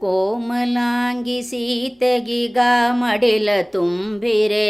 ಕೋಮಲಾಂಗಿ ಸೀತೆಗಿಗ ಮಡಿಲ ತುಂಬಿರೆ.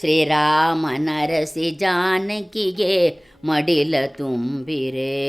ಶ್ರೀರಾಮ ನರಸಿ ಜಾನಕಿಗೆ ಮಡಿಲ ತುಂಬಿರೆ.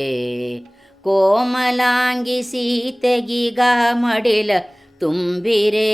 ಕೋಮಲಾಂಗಿ ಸೀತೆಗಿಗ ಮಡಿಲ ತುಂಬಿರೆ.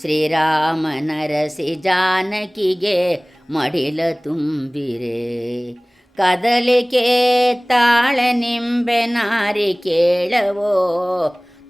ಶ್ರೀರಾಮ ನರಸಿ ಜಾನಕಿಗೆ ಮಡಿಲ ತುಂಬಿರೆ. ಕದಲಿಕೆ ತಾಳ ನಿಂಬೆ ನಾರಿ ಕೇಳವೋ.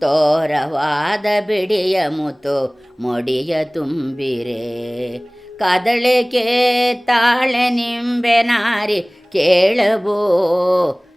ತೋರವಾದ ಬಿಡಿಯ ಮುತು ಮೊಡಿಯ ತುಂಬಿರೆ. ಕದಳಿಕೆ ತಾಳೆ ನಿಂಬೆ ನಾರಿ ಕೇಳವೋ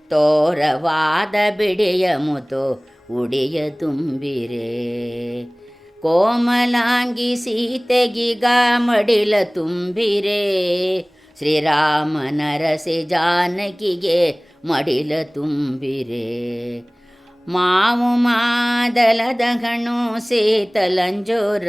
ತೋರವಾದ ಬಿಡಿಯ ಮುತು ಉಡಿಯ ತುಂಬಿರೆ. ಕೋಮಲಾಂಗಿ ಸೀತೆಗಿಗ ಮಡಿಲ ತುಂಬಿರೆ. ಶ್ರೀರಾಮ ನರಸಿ ಜಾನಕಿಗೆ ಮಡಿಲ ತುಂಬಿರೆ. ಮಾವು ಮಾದಲದ ಹಣ್ಣು ಶೀತಲಂಜೂರ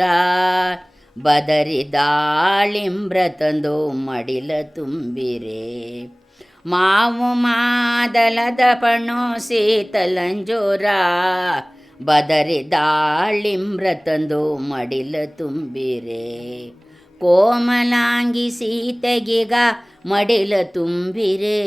ಬದರಿ ದಾಳಿಂಬ್ರ ತಂದು ಮಡಿಲ ತುಂಬಿರೆ. ಮಾವು ಮಾದಲದ ಪಣು ಶೀತಲಂಜೂರ ಬದರಿ ದಾಳಿಂಬ್ರ ತಂದು ಮಡಿಲ ತುಂಬಿರೆ. ಕೋಮಲಾಂಗಿ ಸೀತೆಗಿಗ ಮಡಿಲ ತುಂಬಿರೆ.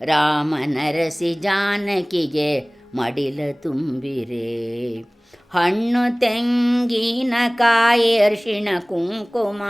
ರಾಮನರಸಿ ಜಾನಕಿಗೆ ಮಡಿಲ ತುಂಬಿರೆ. ಹಣ್ಣು ತೆಂಗಿನ ಕಾಯಿ ಅರಿಶಿಣ ಕುಂಕುಮ.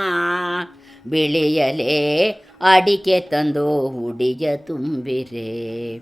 ಬಿಳಿಯಲೇ ಅಡಿಕೆ ತಂದು ಉಡಿಯ ತುಂಬಿರೆ.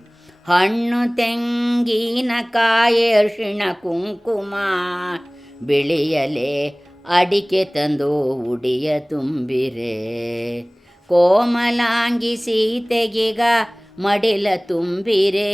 ಹಣ್ಣು ತೆಂಗಿನಕಾಯಿ ಅರಿಶಿಣ ಕುಂಕುಮ. ಬಿಳಿಯಲೇ ಅಡಿಕೆ ತಂದು ಉಡಿಯ ತುಂಬಿರೆ. ಕೋಮಲಾಂಗಿ ಸೀತೆಗೆಗ ಮಡಿಲ ತುಂಬಿರೆ.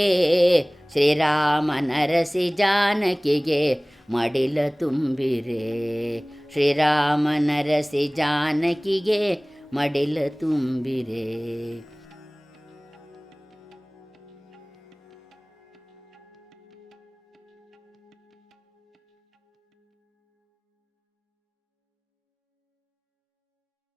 ಶ್ರೀರಾಮ ನರಸಿ ಜಾನಕಿಗೆ ಮಡಿಲ ತುಂಬಿರೆ. ಶ್ರೀರಾಮ ನರಸಿ ಜಾನಕಿಗೆ ಮಡಿಲ ತುಂಬಿರೆ.